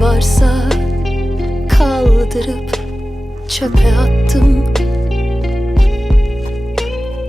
varsa kaldırıp çöpe attım.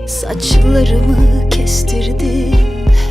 Saçlarımı kestirdim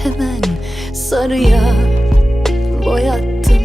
hemen sarıya boyattım.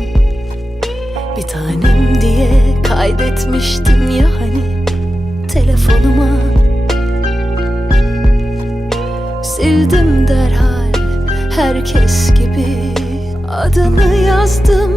Bir tanem diye kaydetmiştim ya hani telefonuma. Sildim derhal herkes gibi adını yazdım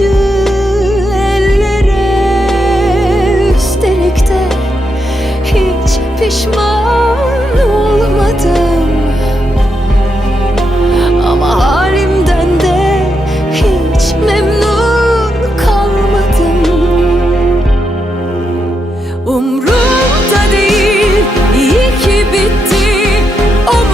do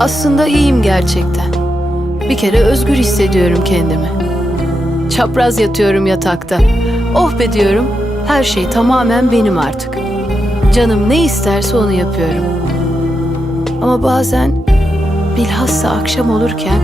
Aslında iyiyim gerçekten. Bir kere özgür hissediyorum kendimi. Çapraz yatıyorum yatakta. Oh be diyorum, her şey tamamen benim artık. Canım ne isterse onu yapıyorum. Ama bazen bilhassa akşam olurken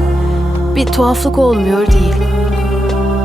bir tuhaflık olmuyor değil.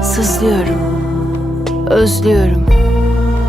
Sızlıyorum. Özlüyorum.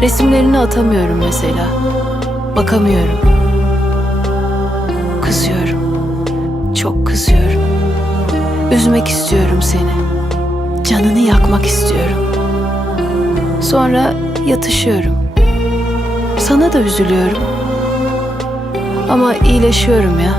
Resimlerini atamıyorum mesela. Bakamıyorum. Kızıyorum. Üzmek istiyorum seni. Canını yakmak istiyorum. Sonra yatışıyorum. Sana da üzülüyorum. Ama iyileşiyorum ya.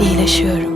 İyileşiyorum.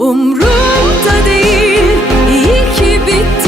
Umrumda değil iyi ki bitti